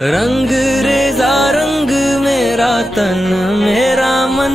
रंग रेजा रंग मेरा तन, मेरा मन।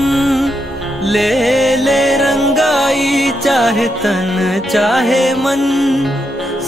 ले ले रंगाई चाहे तन, चाहे मन।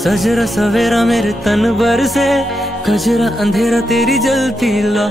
सजरा सवेरा मेरे तन भर से कजरा अंधेरा तेरी जलती ला।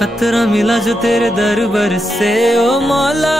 खतरा मिला जो तेरे दरबार से। ओ मौला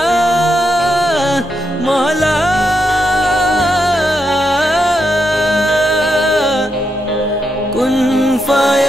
मौला।